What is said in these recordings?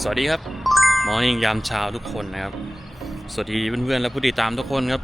สวัสดีครับมอร์นิ่งยามเช้าทุกคนนะครับ สวัสดีเพื่อนๆและผู้ติดตามทุกคนครับ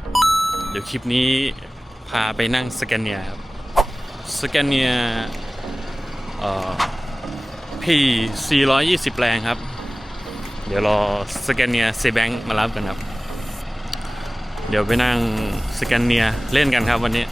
เดี๋ยวคลิปนี้พาไปนั่งสแกนเนียครับสแกนเนียเอ่อพี420 แรงครับ เดี๋ยวรอสแกนเนียเซแบงมารับกันครับ เดี๋ยวไปนั่งสแกนเนียเล่นกันครับวันนี้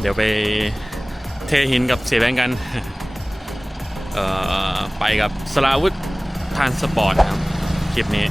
เดี๋ยวไปเทหินกับเซแบงกัน ไปกับสลาวุธทานสปอร์ตนะครับ คลิปนี้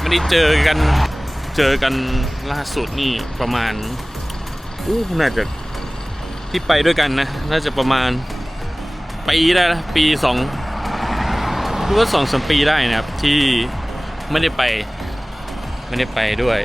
ไม่ได้เจอกันเจอกันล่าสุดนี่ประมาณอู้น่าจะที่ไปด้วยกันนะ น่าจะประมาณปีได้นะปีสองหรือว่าสองสามปีได้นะครับที่ไม่ได้ไปไม่ได้ไปด้วย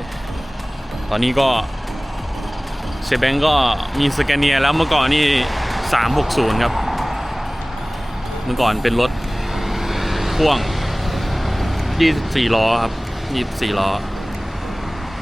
ตอนนี้ก็เซแบงก็มีสแกนเนียแล้วเมื่อก่อนนี่360 ครับ เมื่อก่อนเป็นรถพ่วง 24 ล้อครับ 24 ล้อ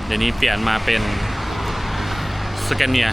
เดี๋ยวนี้เปลี่ยนมาเป็นสแกนเนีย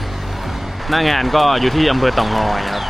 หน้างานก็อยู่ที่อำเภอต่องอยครับ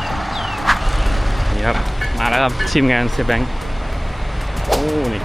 นี่ครับ มาแล้วครับทีมงานเซแบงค์โอ้นี่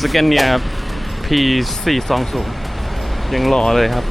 สแกนเนียครับ P420 ยังหล่อเลยครับ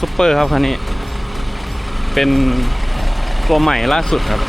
ซุปเปอร์ครับคันนี้ เป็นตัวใหม่ล่าสุดครับ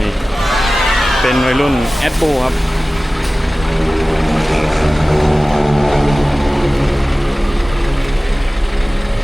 นี่เป็นวัยรุ่นแอดโบครับ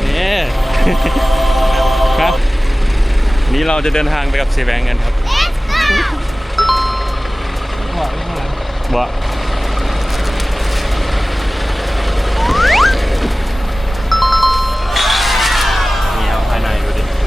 เนี่ยครับ นี้เราจะเดินทางไปกับเซแบงกันครับว่า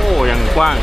อ้ยังกว้าง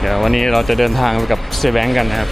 เดี๋ยววันนี้เราจะเดินทางไปกับเซแบงกันนะครับ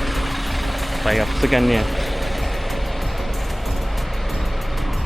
ไปกับสแกนเนีย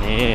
นี่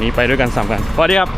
นี่ไปด้วยกันสามกันสวัสดีครับ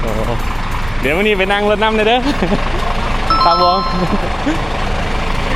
โอ้โหเดี๋ยววันนี้ไปนั่งรถน้ำเลยเด้อครับผม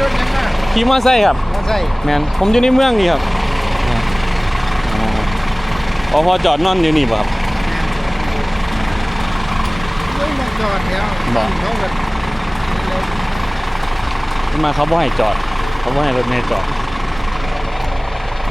รถยังน่ะขี่มอไซค์ครับมอไซค์แมนผมอยู่ในเมืองนี่ครับ อ๋อพอจอดนอนอยู่นี่ป่ะครับไม่มองจอดแล้วบอกเขาแบบขึ้นมาเขาบ่ให้จอด เขาบ่ให้รถเมล์จอด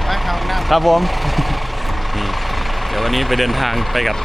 ไปเขาหน้าครับผมนี่เดี๋ยววันนี้ไปเดินทางไปกับ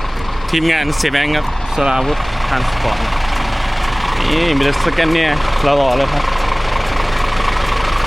ทีมงานเซแบงครับสลาวุธทานสปอร์ตนี่มีแต่สแกนเนี่ยเรารอเลยครับ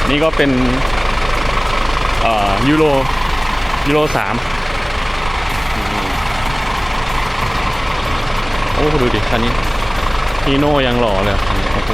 นี่ก็เป็นเอ่อยูโรยูโรสามโอ้ดูดิคันนี้ฮีโน่ยังหล่อเลยคันนี้โอ้โห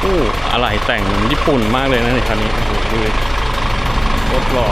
โอ้อะไรแต่งญี่ปุ่นมากเลยนะในคันนี้โอ้โหดูดิรถหล่อ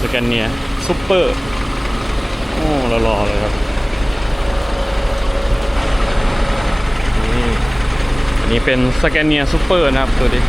สแกนเนียซุปเปอร์โอ้เรารอเลยครับนี่อันนี้เป็นสแกนเนียซุปเปอร์นะครับตัวดิ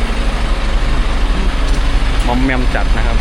มอมแมมจัดนะครับ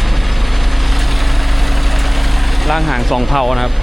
ล่างหางสองเผานะครับ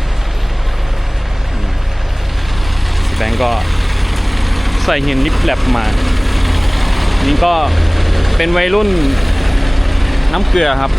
อืมแบงก์ก็ใส่หินนิปแลบมา นี่ก็เป็นวัยรุ่นน้ำเกลือครับ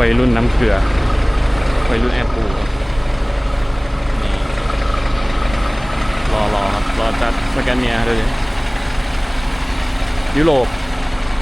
วัยรุ่นน้ำเกลือ วัยรุ่นแอปปูครับนี่รอรอครับ รอจัดสแกนเนียดูดิยุโรป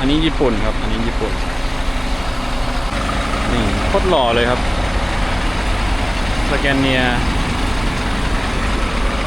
อันนี้ญี่ปุ่นครับ อันนี้ญี่ปุ่น นี่โคตรหล่อเลยครับ สแกนเนีย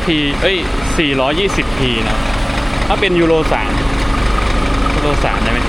P เอ้ย 420P นะครับ ถ้าเป็นยูโร3ยูโร3ได้ไหม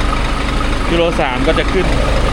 ยูโร3ก็จะขึ้น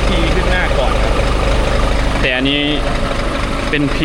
P ขึ้นหน้าก่อนครับแต่อันนี้เป็น P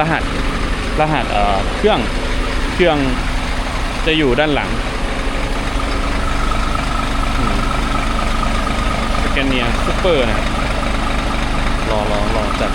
รหัส รหัสเครื่อง เครื่องจะอยู่ด้านหลังอืมสแกนเนียซูเปอร์นะครับรอรอรอจัด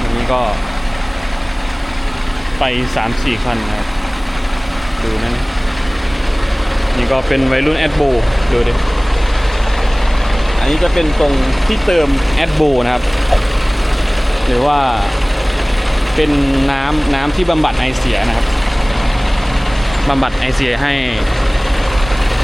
วันนี้ก็ ไปสามสี่คันนะครับ ดูนั่นนี่นี่ก็เป็นวัยรุ่นแอดโบดูดิอันนี้จะเป็นตรงที่เติมแอดโบนะครับ หรือว่าเป็นน้ำน้ำที่บำบัดไอเสียนะครับบำบัดไอเสียให้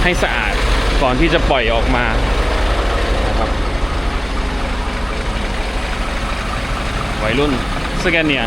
ให้สะอาดก่อนที่จะปล่อยออกมานะครับ วัยรุ่นสแกนเนีย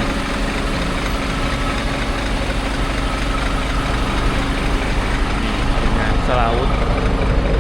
งานสลาวุธ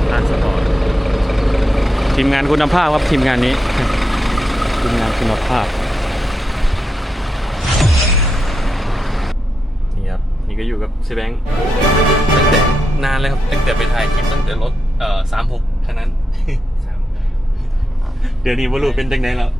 ทานสปอร์ตทีมงานคุณภาพครับทีมงานนี้ ทีมงานคุณภาพ นี่ครับ นี่ก็อยู่กับเซแบงค์ตั้งแต่นานเลยครับตั้งแต่ไปถ่ายคลิปตั้งแต่รถเอ่อสามหกคันนั้น เดี๋ยวนี้วอลูเป็นจังไงแล้ว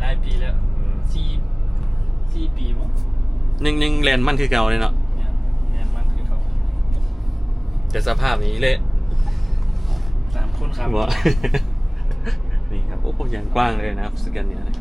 หลายปีแล้วสี่สี่ปีมั้งยังยังแลนด์มันคือเก่าเลยเนาะเนี่ยเรียนมันคือเขาแต่สภาพนี้เละสามคนครับ เบาะ นี่ครับ โอ้โหยังกว้างเลยนะครับสแกนเนี่ยนะ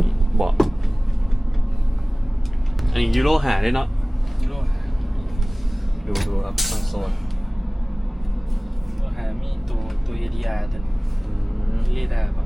นี่เบาะอันนี้ยูโรหาด้วยเนาะยูโรหาดูดูครับคอนโซลยูโรหามีตัวตัวเอดีอาร์ตัวอืมเรดาร์แบบ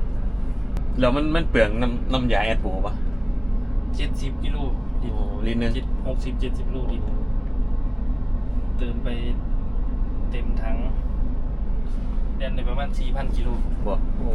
แล้วมันมันเปลืองน้ำน้ำยาแอดโบปะเจ็ดสิบกิโลโอ้ลิตรหนึงเจ็ดหกสิบเจ็ดสิบโลลิตรเติมไปเต็มทั้งเรียนในประมาณสี่พันกิโลบอกโอ้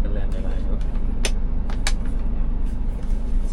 เป็นแรงหลายๆครับ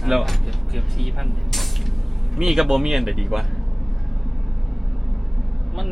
แล้ว เกือบเกือบสี่พันเนี่ยมีกับโบมีอันแต่ดีกว่า มัน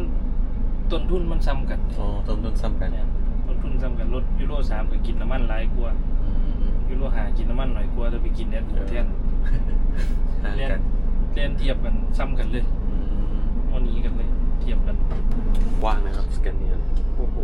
ต้นทุนมันซ้ำกัน อ๋อต้นต้นซ้ำกันเนี่ยต้นทุนซ้ำกันรถยูโรสามก็กินน้ำมันหลายกว่าอืม ยูโรหากินน้ำมันหน่อยกว่าจะไปกินแอดโบแทนห่างเล่นกันเล่นเทียบกันซ้ำกันเลยอืมวันนี้กันเลยเทียบกันกว้างนะครับสแกนเนียโอ้โห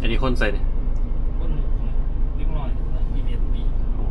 อันนี้คนใส่เนี่ยคนเล็กน้อยนะยี่สิบเอ็ดปีโอ้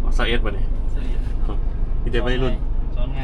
โหซาเอสป่ะเนี่ยเสียมีแต่ไม่รุ่นสอนไง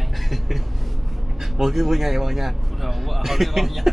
โอ้คือพูดไงว่ายาก ผู้เฒ่าว่าเอาเรื่องเอาอย่าง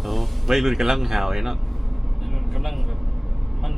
โอ้ไม่รุ่นกันลังหาวไอ้เนาะมันกำลังแบบมัน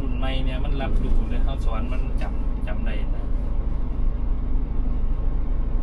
รุ่นใหม่เนี่ยมันรับรู้เลยเขาสอนมันจำจำได้นะ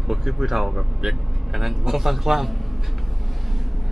ผมคือผู้เฒ่าแบบเด็กอันนั้นว่าฟังความ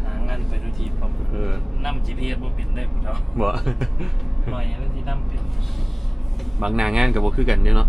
หางานไปด้วยทีผมเออนั่ม GPS บ่เป็นได้ผู้เฒ่าบ่หน่อยแล้วที่นั่มเป็นบางหนางานกับบ่คือกันเนี่ยเนาะ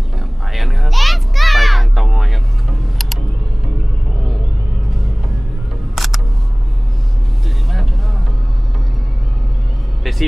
นี่ครับไปกันครับไป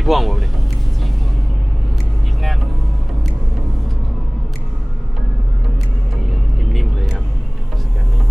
พ่วงบ่เนี่ยสี่คนยิบงานนิ่มๆเลยครับสแกนนี้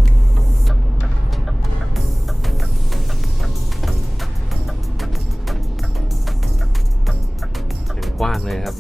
เป็นกว้างเลยครับ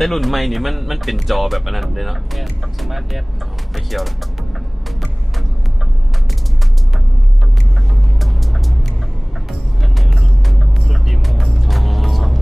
แต่รุ่นใหม่นี่มันมันเป็นจอแบบอันนั้นเลยเนาะเนี่ยสมาร์ทเดสไปเคียวเลยอันนี้รถดีโมอ๋อ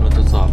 รถทดสอบ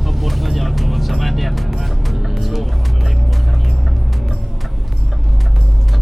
เขาพูดเขาจะเอาตัวสมาร์ทเดสสามารถอืมโชว์เขาเล่นหมดคันนี้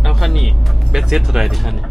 เอาคันนี้เบสเซ็ตเท่าไหร่ดิคันนี้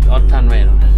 ดออดทันไว้เนาะ